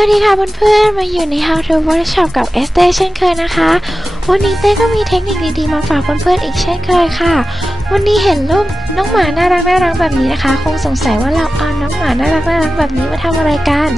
วัสดีค่ะเพื่อนๆ มาอยู่ใน How to Photoshop กับ S เต้เช่นเคยนะคะ วันนี้เต้ก็มีเทคนิคดีๆ มาฝากเพื่อนๆ อีกเช่นเคยค่ะ วันนี้เห็นรูปน้องหมาน่ารักน่ารักแบบนี้นะคะ คงสงสัยว่าเราเอาน้องหมาน่ารักน่ารักแบบนี้มาทำอะไรกัน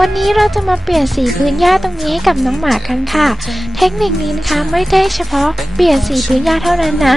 วันนี้เราจะมาเปลี่ยนสีพื้นหญ้าตรงนี้ให้กับน้องหมากันค่ะ เทคนิคนี้นะคะไม่ได้เฉพาะเปลี่ยนสีพื้นหญ้าเท่านั้นนะ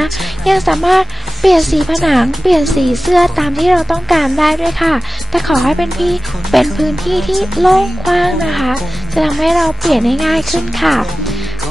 ยังสามารถเปลี่ยนสีผนัง เปลี่ยนสีเสื้อตามที่เราต้องการได้ด้วยค่ะ แต่ขอให้เป็นพี่เป็นพื้นที่ที่โล่งกว้างนะคะ จะทำให้เราเปลี่ยนได้ง่ายขึ้นค่ะ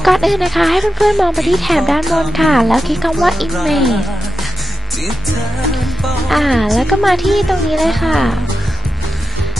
ก่อนอื่นนะคะ ให้เพื่อนๆมองไปที่แถบด้านบนค่ะ แล้วคลิกคำว่า image อ่า แล้วก็มาที่ตรงนี้เลยค่ะ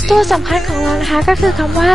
ตัวสำคัญของเรานะคะก็คือคำว่า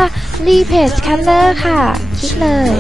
replace color ค่ะ คลิกเลย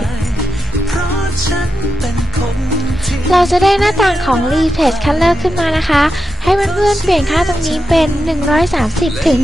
เราจะได้หน้าต่างของ replace color ขึ้นมานะคะ ให้เพื่อนๆเปลี่ยนค่าตรงนี้เป็น 130 ถึง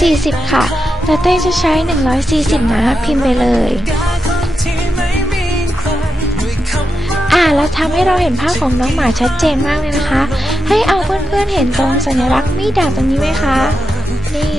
140 ค่ะ แต่เต้จะใช้ 140 นะ พิมพ์ไปเลย อ่าแล้วทำให้เราเห็นภาพของน้องหมาชัดเจนมากเลยนะคะ ให้เอาเพื่อนๆเห็นตรงสัญลักษณ์มีดดาบตรงนี้ไหมคะ นี่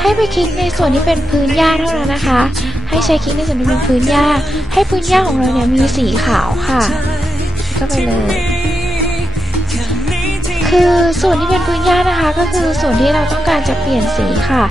ให้ไปคลิกในส่วนที่เป็นพื้นหญ้าเท่านั้นนะคะ ให้ใช้คลิกในส่วนที่เป็นพื้นหญ้า ให้พื้นหญ้าของเราเนี่ยมีสีขาวค่ะก็ไปเลย คือส่วนที่เป็นพื้นหญ้านะคะ ก็คือส่วนที่เราต้องการจะเปลี่ยนสีค่ะ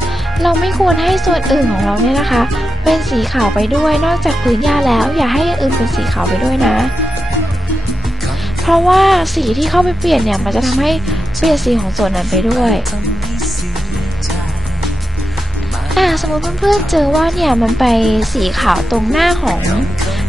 เราไม่ควรให้ส่วนอื่นของเราเนี่ยนะคะ เป็นสีขาวไปด้วย นอกจากพื้นหญ้าแล้ว อย่าให้อื่นเป็นสีขาวไปด้วยนะเพราะว่าสีที่เข้าไปเปลี่ยนเนี่ยมันจะทำให้เปลี่ยนสีของส่วนนั้นไปด้วย อ่าสมมติเพื่อนๆเจอว่าเนี่ยมันไปสีขาวตรงหน้าของ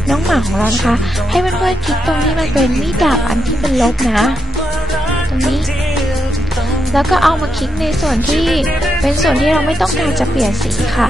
น้องหมาของเรานะคะ ให้เพื่อนๆคลิกตรงที่มันเป็นมีดดาบอันที่เป็นลบนะ ตรงนี้ แล้วก็เอามาคลิกในส่วนที่เป็นส่วนที่เราไม่ต้องการจะเปลี่ยนสีค่ะ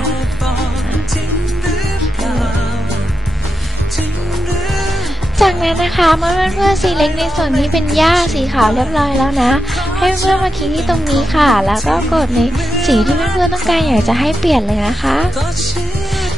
จากนั้นนะคะเมื่อเพื่อนๆสีเล็กในส่วนนี้เป็นหญ้าสีขาวเรียบร้อยแล้วนะ ให้เพื่อนมาคลิกที่ตรงนี้ค่ะ แล้วก็กดในสีที่เพื่อนๆต้องการอยากจะให้เปลี่ยนเลยนะคะ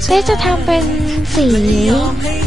เต้จะทำเป็นสี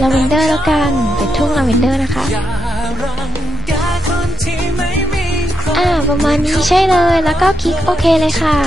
ลาเวนเดอร์แล้วกัน เป็นทุ่งลาเวนเดอร์นะคะอ่าประมาณนี้ใช่เลยแล้วก็คลิกโอเคเลยค่ะ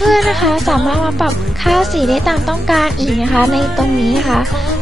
พื่อนๆนะคะสามารถมาปรับค่าสีได้ตามต้องการอีกนะคะ ในตรงนี้นะคะ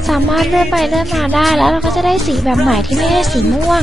สามารถเลื่อนไปเลื่อนมาได้แล้วเราก็จะได้สีแบบใหม่ที่ไม่ได้สีม่วง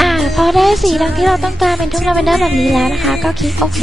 อ่าพอได้สีดังที่เราต้องการเป็นทุ่งลาเวนเดอร์แบบนี้แล้วนะคะ ก็คลิกโอเค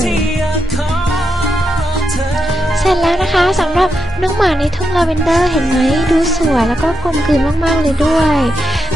เลยเสร็จแล้วนะคะสำหรับน้องหมาในทุ่งลาเวนเดอร์เห็นไหมดูสวยแล้วก็กลมกลืนมากๆเลยด้วย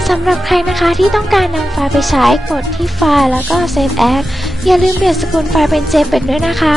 สำหรับใครนะคะที่ต้องการนำไฟล์ไปใช้กดที่ไฟล์แล้วก็ Save As อย่าลืมเปลี่ยนสกุลไฟล์เป็น JPEG ด้วยนะคะ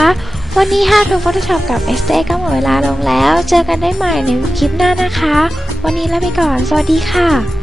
วันนี้ How to Photoshop กับ s t ก็หมดเวลาลงแล้ว เจอกันได้ใหม่ในคลิปหน้านะคะ วันนี้ลาไปก่อน สวัสดีค่ะ